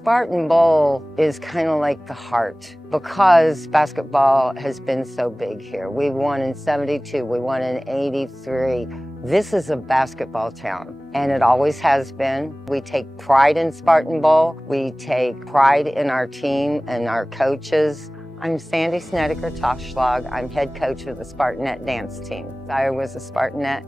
Spartan Bowl is kind of like the heart because basketball has been so big here. We won in 72, we won in 83. This is a basketball town, and it always has been. We take pride in Spartan Bowl. We take pride in our team and our coaches. I'm Sandee Snedeker Toschlog. I'm head coach of the Spartanette dance team. I was a Spartanette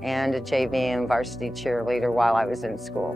and a JV and varsity cheerleader while I was in school.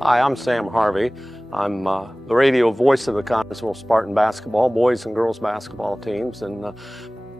Hi, I'm Sam Harvey. I'm uh, the radio voice of the Connersville Spartan basketball, boys and girls basketball teams, and uh,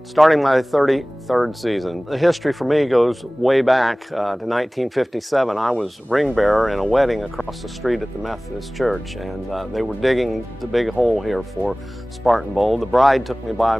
starting my 33rd season. The history for me goes way back uh, to 1957. I was ring bearer in a wedding across the street at the Methodist Church, and uh, they were digging the big hole here for Spartan Bowl. The bride took me by,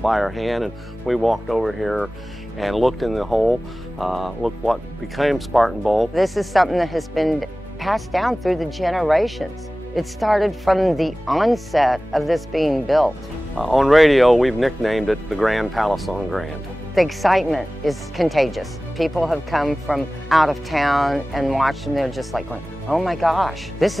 by her hand, and we walked over here and looked in the hole, uh, looked what became Spartan Bowl. This is something that has been passed down through the generations. It started from the onset of this being built. Uh, on radio, we've nicknamed it the Grand Palace on Grand. The excitement is contagious. People have come from out of town and watched and they're just like going, oh my gosh, this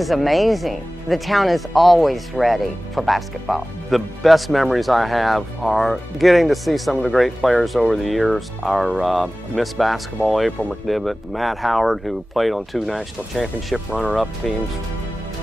is amazing. The town is always ready for basketball. The best memories I have are getting to see some of the great players over the years. Our uh, Miss Basketball, April McDivitt, Matt Howard, who played on two national championship runner-up teams.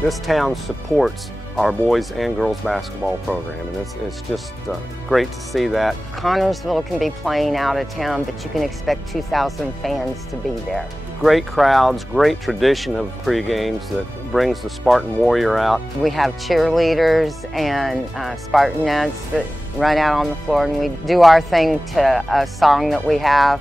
This town supports our boys and girls basketball program, and it's, it's just uh, great to see that. Connersville can be playing out of town, but you can expect 2,000 fans to be there. Great crowds, great tradition of pre-games that brings the Spartan Warrior out. We have cheerleaders and uh, Spartanettes that run out on the floor and we do our thing to a song that we have.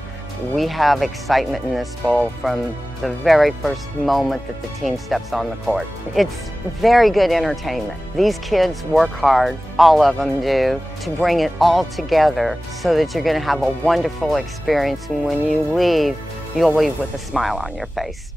We have excitement in this bowl from the very first moment that the team steps on the court. It's very good entertainment. These kids work hard, all of them do, to bring it all together so that you're going to have a wonderful experience and when you leave, you'll leave with a smile on your face.